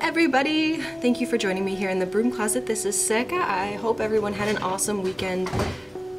everybody! Thank you for joining me here in the broom closet. This is Seka. I hope everyone had an awesome weekend.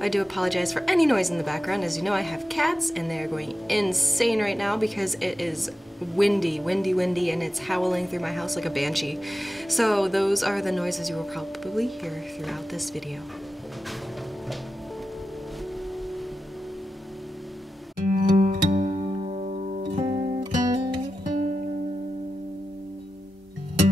I do apologize for any noise in the background. As you know, I have cats and they're going insane right now because it is windy, windy, windy, and it's howling through my house like a banshee. So those are the noises you will probably hear throughout this video.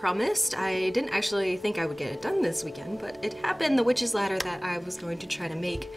Promised, I didn't actually think I would get it done this weekend, but it happened. The Witch's Ladder that I was going to try to make,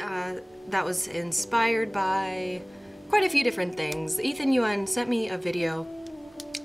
uh, that was inspired by quite a few different things. Ethan Yuan sent me a video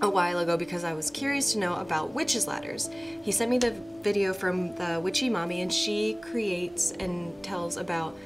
a while ago because I was curious to know about witches ladders. He sent me the video from the Witchy Mommy and she creates and tells about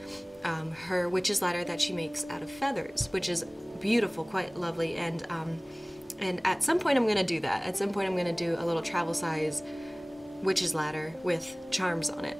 um, her witch's ladder that she makes out of feathers, which is beautiful, quite lovely, and um, and at some point I'm gonna do that. At some point I'm gonna do a little travel size witch's ladder with charms on it.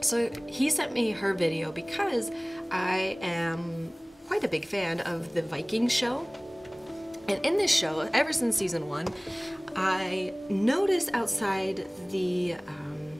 So he sent me her video because I am quite a big fan of the Viking show. And in this show, ever since season one, I noticed outside the um,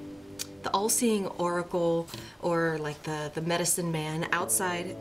the all-seeing oracle or like the, the medicine man outside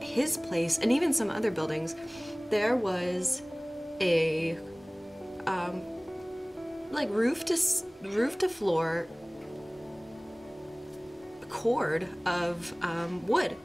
his place and even some other buildings, there was a um, like roof to roof to floor cord of um, wood.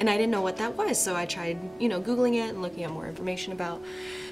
And I didn't know what that was so I tried you know googling it and looking at more information about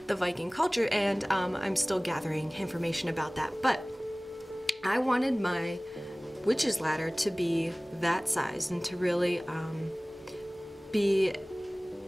the Viking culture and um, I'm still gathering information about that. But I wanted my witch's ladder to be that size and to really um, be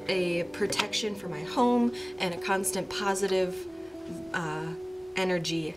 a protection for my home and a constant positive uh, energy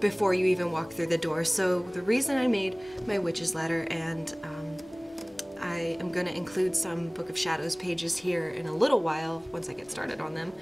before you even walk through the door. So the reason I made my witch's ladder and um, I am going to include some Book of Shadows pages here in a little while once I get started on them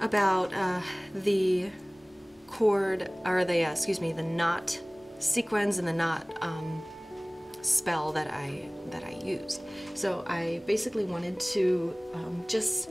about uh, the cord, or the, uh, excuse me, the knot sequence and the knot um, spell that I that I used. So I basically wanted to um, just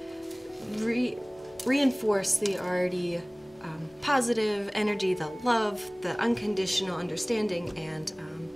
re reinforce the already um, positive energy, the love, the unconditional understanding, and um,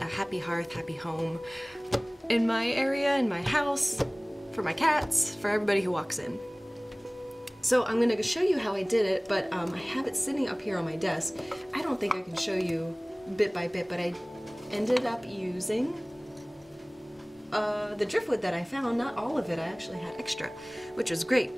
a happy hearth, happy home in my area, in my house, for my cats, for everybody who walks in. So I'm going to show you how I did it, but um, I have it sitting up here on my desk. I don't think I can show you bit by bit, but I ended up using uh, the driftwood that I found. Not all of it, I actually had extra, which was great.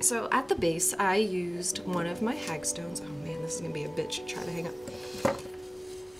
So at the base, I used one of my hagstones. Oh man, this is gonna be a bitch to try to hang up.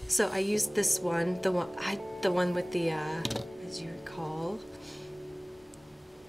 So I used this one, the one, I, the one with the, uh, as you recall,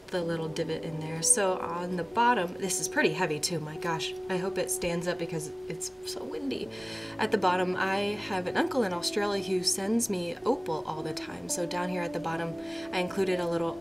the little divot in there. So on the bottom, this is pretty heavy too, my gosh. I hope it stands up because it's so windy. At the bottom, I have an uncle in Australia who sends me opal all the time. So down here at the bottom, I included a little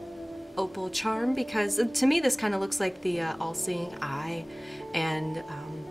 opal charm because to me this kind of looks like the uh, all-seeing eye and um,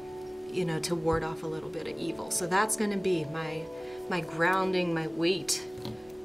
you know to ward off a little bit of evil. So that's going to be my my grounding, my weight,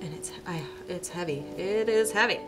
and it's I, it's heavy. It is heavy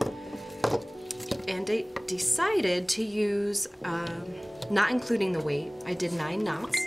I decided to use, um, not including the weight, I did nine knots.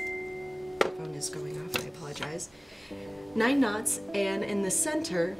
My phone is going off, I apologize. Nine knots, and in the center,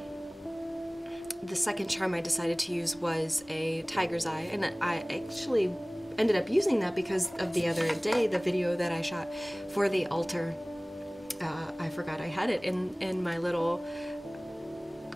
the second charm I decided to use was a tiger's eye, and I actually ended up using that because of the other day, the video that I shot for the altar. Uh, I forgot I had it in, in my little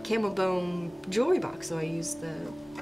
camel bone jewelry box, so I used the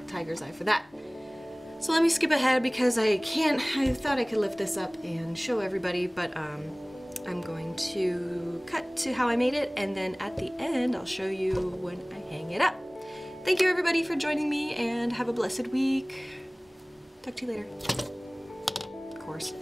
tiger's eye for that. So let me skip ahead because I can't, I thought I could lift this up and show everybody, but um, I'm going to cut to how I made it and then at the end I'll show you when I hang it up. Thank you everybody for joining me and have a blessed week. Talk to you later. Of course.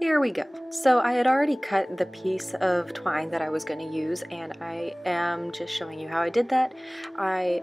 Here we go. So I had already cut the piece of twine that I was going to use and I am just showing you how I did that. I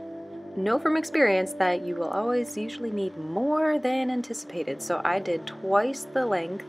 know from experience that you will always usually need more than anticipated, so I did twice the length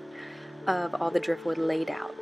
of all the driftwood laid out.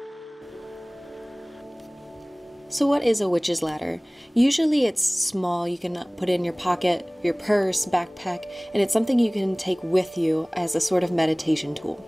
So, what is a witch's ladder? Usually it's small, you can put it in your pocket, your purse, backpack, and it's something you can take with you as a sort of meditation tool.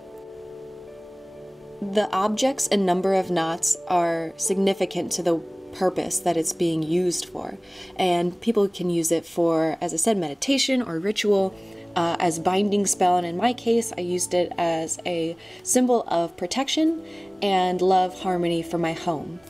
The objects and number of knots are significant to the purpose that it's being used for, and people can use it for, as I said, meditation or ritual. Uh, as binding spell, and in my case, I used it as a symbol of protection and love harmony for my home.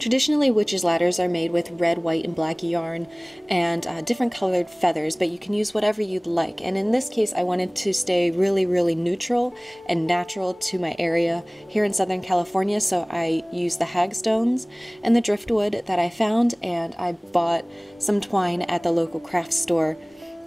Traditionally, witches' ladders are made with red, white, and black yarn and uh, different colored feathers, but you can use whatever you'd like. And in this case, I wanted to stay really, really neutral and natural to my area here in Southern California, so I used the hagstones and the driftwood that I found, and I bought some twine at the local craft store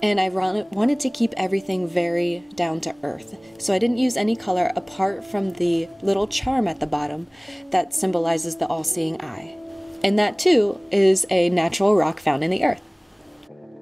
and I wanted to keep everything very down to earth. So I didn't use any color apart from the little charm at the bottom that symbolizes the all seeing eye. And that too is a natural rock found in the earth.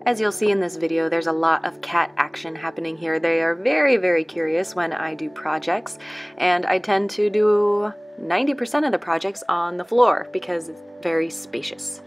As you'll see in this video, there's a lot of cat action happening here. They are very, very curious when I do projects, and I tend to do 90% of the projects on the floor because it's very spacious.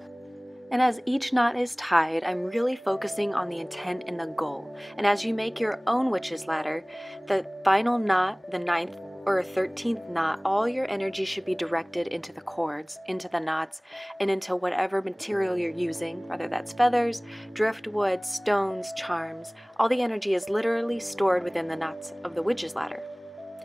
And as each knot is tied, I'm really focusing on the intent and the goal. And as you make your own witch's ladder, the final knot, the ninth or 13th knot, all your energy should be directed into the cords, into the knots, and into whatever material you're using, whether that's feathers, driftwood, stones, charms. All the energy is literally stored within the knots of the witch's ladder.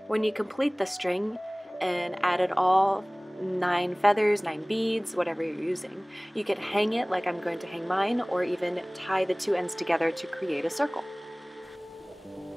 When you complete the string and add it all nine feathers, nine beads, whatever you're using. You could hang it like I'm going to hang mine, or even tie the two ends together to create a circle.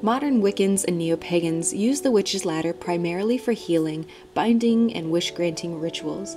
Modern Wiccans and neo pagans use the witch's ladder primarily for healing, binding, and wish granting rituals.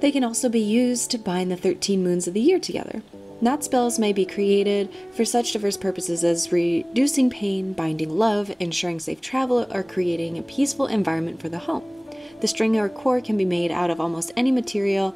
They can also be used to bind the 13 moons of the year together. Knot spells may be created for such diverse purposes as reducing pain, binding love, ensuring safe travel, or creating a peaceful environment for the home. The string or core can be made out of almost any material,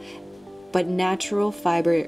but natural fiber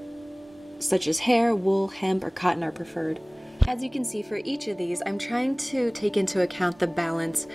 such as hair, wool, hemp, or cotton are preferred. As you can see for each of these, I'm trying to take into account the balance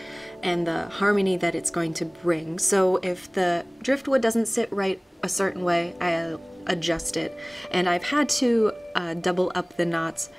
and the harmony that it's going to bring. So if the driftwood doesn't sit right a certain way, I'll adjust it. And I've had to uh, double up the knots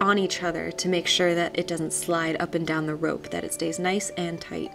on each other to make sure that it doesn't slide up and down the rope, that it stays nice and tight.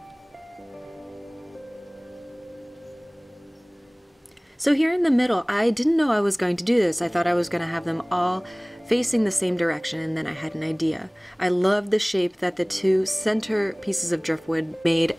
So here in the middle, I didn't know I was going to do this. I thought I was going to have them all facing the same direction and then I had an idea. I love the shape that the two center pieces of driftwood made.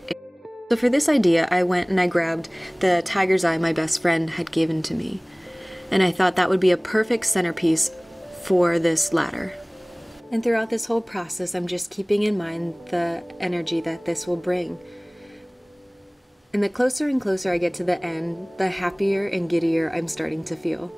So for this idea, I went and I grabbed the tiger's eye my best friend had given to me. And I thought that would be a perfect centerpiece for this ladder. And throughout this whole process, I'm just keeping in mind the energy that this will bring. And the closer and closer I get to the end, the happier and giddier I'm starting to feel.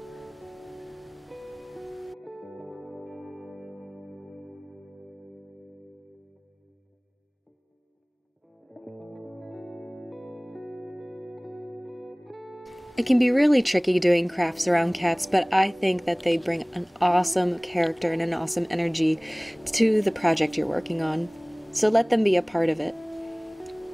It can be really tricky doing crafts around cats, but I think that they bring an awesome character and an awesome energy to the project you're working on. So let them be a part of it.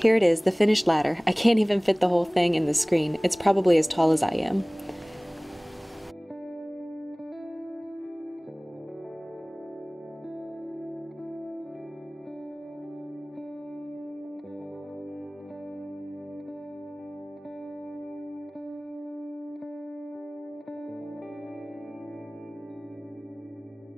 Here it is, the finished ladder. I can't even fit the whole thing in the screen. It's probably as tall as I am.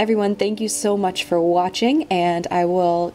Everyone, thank you so much for watching, and I will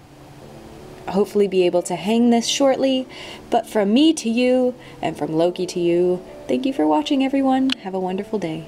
hopefully be able to hang this shortly. But from me to you, and from Loki to you, thank you for watching, everyone. Have a wonderful day.